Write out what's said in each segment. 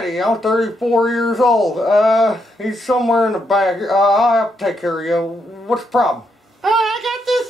Daddy, I'm 34 years old. Uh, he's somewhere in the back. Uh, I'll have to take care of you. What's the problem? Oh, I got this,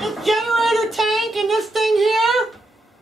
this generator tank and this thing here.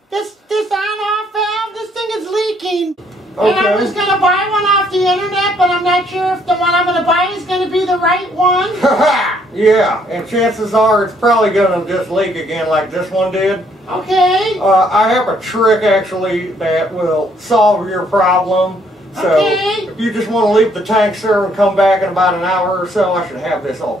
This this on-off valve. This thing is leaking. Okay. And I was gonna buy one off the internet, but I'm not sure if the one I'm gonna buy is gonna be the right one. yeah, and chances are it's probably gonna just leak again like this one did. Okay. Uh, I have a trick actually that will solve your problem. So Okay. if you just want to leave the tank sir and come back in about an hour or so, I should have this all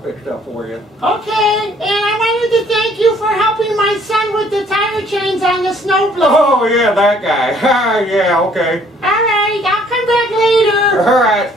fixed up for you. Okay. And I wanted to thank you for helping my son with the tire chains on the snowblower. Oh yeah, that guy. yeah, okay. All right. I'll come back later. All right.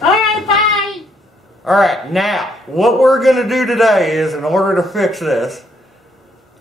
Bye. All right, now, what we're going to do today is, in order to fix this,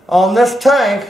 on this tank,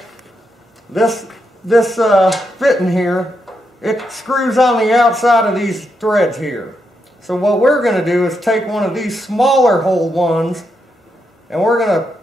this, this uh, fitting here, it screws on the outside of these threads here. So what we're going to do is take one of these smaller hole ones, and we're going to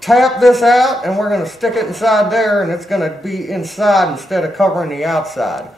tap this out, and we're going to stick it inside there, and it's going to be inside instead of covering the outside.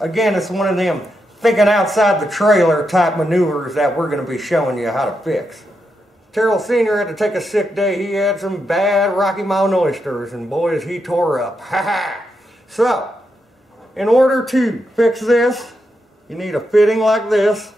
Again, it's one of them thinking outside the trailer type maneuvers that we're going to be showing you how to fix. Taryl Sr. had to take a sick day. He had some bad Rocky Mountain oysters, and boy, is he tore up. Ha ha! So, in order to fix this, you need a fitting like this.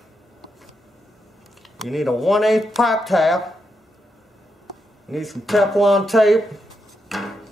You need a 1 8 pipe tap. You need some Teflon tape,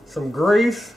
some grease,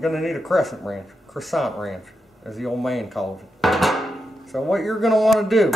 you're going to need a crescent wrench, croissant wrench, as the old man calls it. So what you're going to want to do,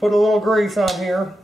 put a little grease on here.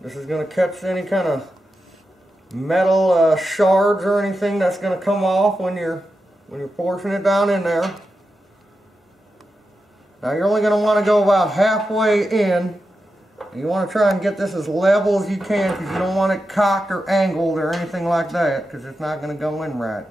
This is going to catch any kind of metal uh, shards or anything that's going to come off when you're when you're forcing it down in there. Now you're only going to want to go about halfway in. You want to try and get this as level as you can because you don't want it cocked or angled or anything like that because it's not going to go in right.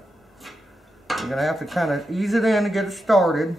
You're going to have to kind of ease it in to get it started.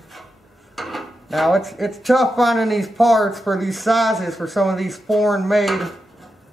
Now it's it's tough finding these parts for these sizes for some of these foreign made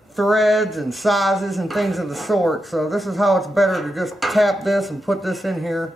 threads and sizes and things of the sort. So this is how it's better to just tap this and put this in here.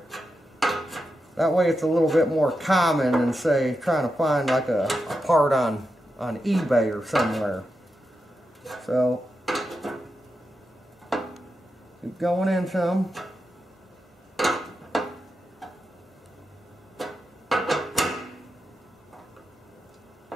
That way it's a little bit more common than say trying to find like a, a part on, on eBay or somewhere. So keep going in some.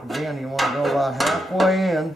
Again, you want to go about halfway in.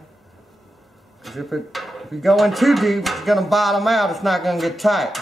If, it, if you go in too deep, it's going to bottom out. It's not going to get tight.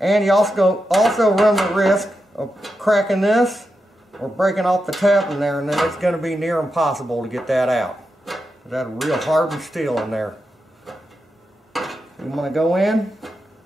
And you also, also run the risk of cracking this or breaking off the tap in there, and then it's going to be near impossible to get that out. That's real hardened steel in there. You want to go in,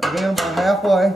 again, about halfway.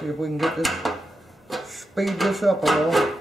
See if we can get this, speed this up a little.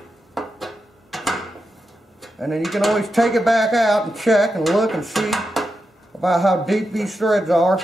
And then you can always take it back out and check and look and see about how deep these threads are.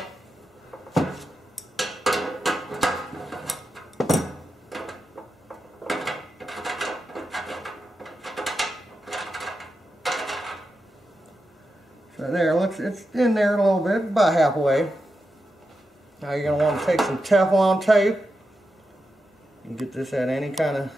So there, looks it's in there a little bit, about halfway. Now you're going to want to take some Teflon tape. You can get this at any kind of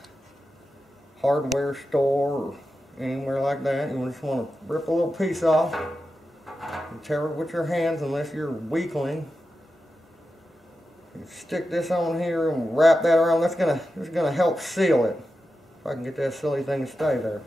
hardware store or anywhere like that. You just want to rip a little piece off and tear it with your hands unless you're weakling. Stick this on here and wrap that around. That's gonna that's gonna help seal it. If I can get that silly thing to stay there.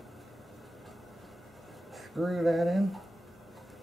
Screw that in.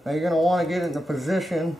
Now you're gonna want to get it in the position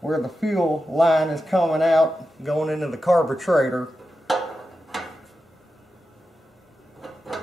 where the fuel line is coming out, going into the carburetor.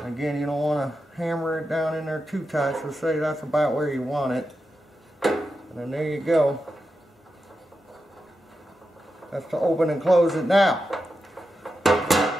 Again, you don't want to hammer it down in there too tight, so say that's about where you want it. And then there you go. That's to open and close it now.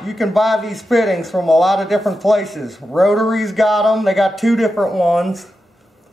You can buy these fittings from a lot of different places. Rotary's got them. They got two different ones.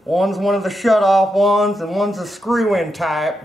One's one of the shut-off ones, and one's a screw-in type.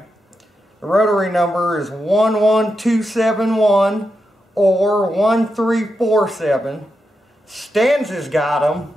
The rotary number is 11271 or 1347. Stens's got them.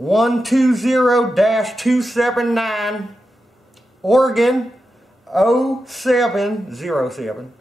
120-279. Oregon. 0707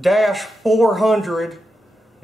dash 400.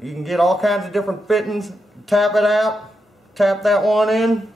You can get all kinds of different fittings. Tap it out, tap that one in.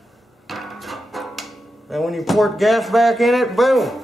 And when you pour gas back in it, boom.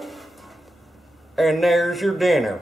And there's your dinner.